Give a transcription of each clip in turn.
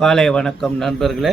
காலை வணக்கம் நண்பர்களே.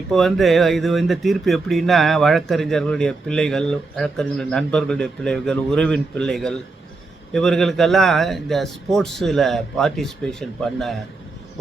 இப்போ வந்து இது இந்த தீர்ப்பு எப்படின்னா வழக்கறிஞர்களுடைய பிள்ளைகள் வழக்கறிஞர் நண்பர்களுடைய பிள்ளைகள் உறவின் பிள்ளைகள் இவர்களுக்கெல்லாம் இந்த ஸ்போர்ட்ஸில் பார்ட்டிசிபேஷன் பண்ண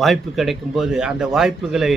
வாய்ப்பு கிடைக்கும்போது அந்த வாய்ப்புகளை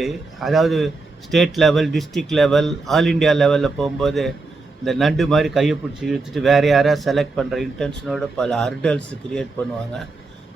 அதாவது state level district level all India லெவலில் போகும்போது இந்த நண்டு மாதிரி கையை பிடிச்சி இழுத்துட்டு வேறு யாராவது செலக்ட் பண்ணுற இன்டென்ஷனோட பல அர்டல்ஸ் க்ரியேட் பண்ணுவாங்க.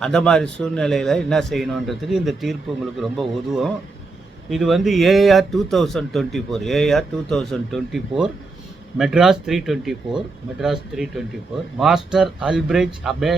அந்த மாதிரி சூழ்நிலையில் என்ன செய்யணுன்றதுக்கு இந்த தீர்ப்பு உங்களுக்கு ரொம்ப உதவும். இது வந்து AR two thousand twenty four AR two thousand twenty four Madras three twenty four Madras three twenty four master Albridge Abey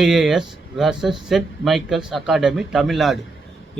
AAS versus saint Michael's academy Tamil Nadu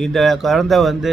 இந்த குழந்தை வந்து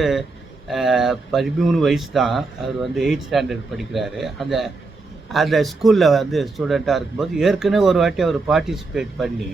பதிமூணு வயசு தான் அவர் வந்து எயிட் ஸ்டாண்டர்ட் படிக்கிறாரு. அந்த அந்த ஸ்கூலில் வந்து ஸ்டூடெண்ட்டாக இருக்கும்போது ஏற்கனவே ஒரு வாட்டி அவர் பார்ட்டிசிபேட் பண்ணி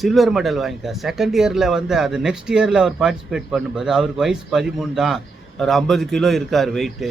சில்வர் மெடல் வாங்கிட்டார் செகண்ட் இயரில் வந்து அது நெக்ஸ்ட் இயரில் அவர் பார்ட்டிசிபேட் பண்ணும்போது அவருக்கு வயசு பதிமூணு தான். அவர் ஐம்பது கிலோ இருக்கார் வெயிட்டு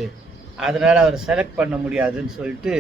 அதனால் அவர் செலக்ட் பண்ண முடியாதுன்னு சொல்லிட்டு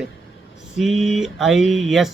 சிஐஎஸ்சிஇ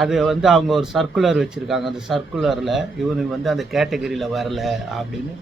அது வந்து அவங்க ஒரு சர்க்குலர் வச்சுருக்காங்க. அந்த சர்க்குலரில் இவனுக்கு வந்து அந்த கேட்டகரியில் வரல அப்படின்னு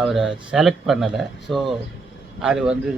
அவரை செலக்ட் பண்ணலை. ஸோ அது வந்து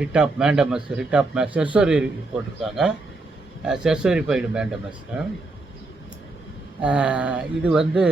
writ of mandamus writ of certiorari போட்டிருக்காங்க. செர்சரிஃபைடு மேண்டமஸ் இது வந்து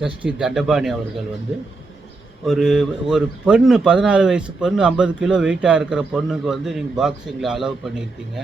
ஜஸ்டி தண்டபாணி அவர்கள் வந்து ஒரு ஒரு பொண்ணு பதினாலு வயசு பொண்ணு ஐம்பது கிலோ வெயிட்டாக இருக்கிற பொண்ணுக்கு வந்து நீங்கள் பாக்ஸிங்கில் அலோவ் பண்ணியிருக்கீங்க.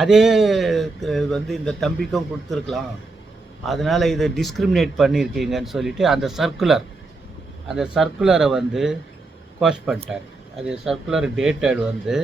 அதே வந்து இந்த தம்பிக்கும் கொடுத்துருக்கலாம். அதனால் இதை டிஸ்கிரிமினேட் பண்ணியிருக்கீங்கன்னு சொல்லிவிட்டு அந்த சர்க்குலர் அந்த சர்க்குலரை வந்து கோஷ் பண்ணிட்டார். அது சர்க்குலர் டேட்டட் வந்து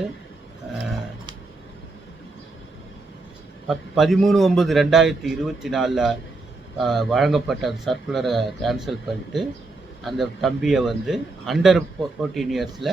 பத் பதிமூணு ஒம்பது ரெண்டாயிரத்தி இருபத்தி நாலில் வழங்கப்பட்ட அந்த சர்க்குலரை கேன்சல் பண்ணிட்டு அந்த தம்பியை வந்து அண்டர் ஃபோர்டீன் இயர்ஸில்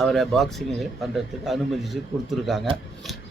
அவரை பாக்ஸிங் பண்ணுறதுக்கு அனுமதிச்சு கொடுத்துருக்காங்க.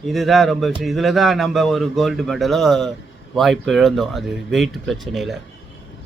இதுதான் ரொம்ப விஷயம். இதில் தான் நம்ம ஒரு கோல்டு மெடலோ வாய்ப்பு இழந்தோம். அது வெயிட் பிரச்சனையில்.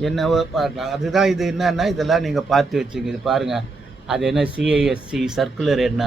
என்னவோ பார்க்கலாம் அதுதான் இது என்னன்னா இதெல்லாம் நீங்கள் பார்த்து வச்சுங்க. இது பாருங்கள் அது என்ன சிஐஎஸ்சி சர்க்குலர் என்ன?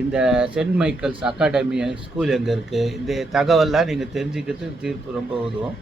இந்த சென்ட் மைக்கேல்ஸ் அகாடமி ஸ்கூல் எங்கே இருக்குது இந்த தகவல்லாம் நீங்கள் தெரிஞ்சுக்கிறதுக்கு தீர்ப்பு ரொம்ப உதவும்.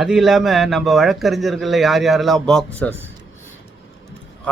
அது இல்லாமல் நம்ம வழக்கறிஞர்களில் யார் யாரெல்லாம் பாக்ஸர்ஸ்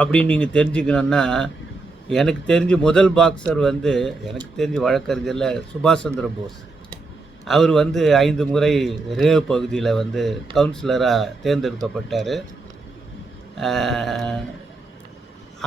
அப்படின்னு நீங்கள் தெரிஞ்சுக்கணுன்னா எனக்கு தெரிஞ்சு முதல் பாக்ஸர் வந்து எனக்கு தெரிஞ்சு வழக்கறிஞரில் சுபாஷ் சந்திர போஸ். அவர் வந்து ஐந்து முறை ரேவ் பகுதியில் வந்து கவுன்சிலராக தேர்ந்தெடுக்கப்பட்டார்.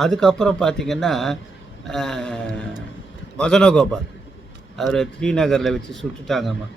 அதுக்கப்புறம் பார்த்திங்கன்னா மதனகோபால். அவர் ஸ்ரீநகரில் வச்சு சுட்டுட்டாங்கம்மா.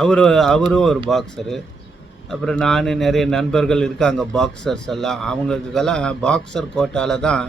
அவர் அவரும் ஒரு பாக்ஸரு அப்புறம் நான் நிறைய நண்பர்கள் இருக்காங்க பாக்ஸர்ஸ் எல்லாம். அவங்களுக்கெல்லாம் பாக்ஸர் கோட்டாவில் தான்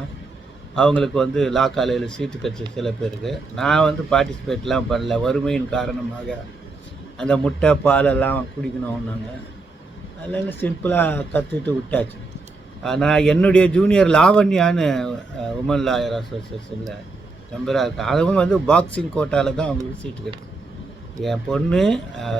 அவங்களுக்கு வந்து லா காலையில் சீட்டு கிடச்சி சில பேருக்கு. நான் வந்து பார்ட்டிசிபேட்லாம் பண்ணல. வறுமையின் காரணமாக அந்த முட்டை பாலெல்லாம் குடிக்கணும்னாங்க. அதெல்லாம் சிம்பிளாக கற்றுட்டு விட்டாச்சு. ஆனால் என்னுடைய ஜூனியர் லாவண்யான்னு உமன் லாயர் அசோசியேஷனில் மெம்பராக இருக்கா அதுவும் வந்து பாக்ஸிங் கோட்டாவில் தான் அவங்களுக்கு சீட்டு கிடைக்கும் என் பொண்ணு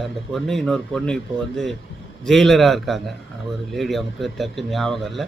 அந்த பொண்ணு இன்னொரு பொண்ணு இப்போ வந்து ஜெயிலராக இருக்காங்க. ஒரு லேடி அவங்க பேர் டக்கு ஞாபகம் இல்லை.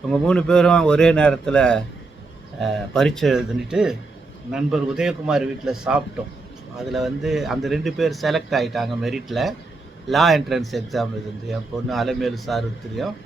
அவங்க மூணு பேரும் ஒரே நேரத்தில் பரீட்சை எழுதுனிட்டு நண்பர் உதயகுமார் வீட்டில் சாப்பிட்டோம். அதில் வந்து அந்த ரெண்டு பேர் செலக்ட் ஆகிட்டாங்க மெரிட்டில் லா என்ட்ரன்ஸ் எக்ஸாம் இருந்து என் பொண்ணு அலமேலு சார் தெரியும்.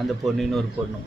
அந்த பொண்ணு இன்னொரு பொண்ணும்.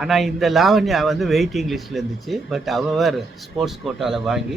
ஆனால் இந்த லாவண்யா வந்து வெயிட்டிங் லிஸ்ட்டில் இருந்துச்சு. பட் அவர் ஸ்போர்ட்ஸ் கோட்டாவில் வாங்கி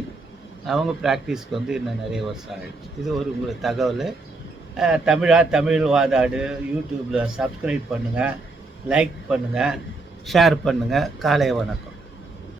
அவங்க ப்ராக்டிஸ்க்கு வந்து இன்னும் நிறைய வருஷம் ஆகிடுச்சு இது ஒரு உங்களுக்கு தகவல். தமிழா தமிழ் வாதாடு யூடியூப்பில் சப்ஸ்கிரைப் பண்ணுங்கள் லைக் பண்ணுங்கள் ஷேர் பண்ணுங்கள் காலை வணக்கம்.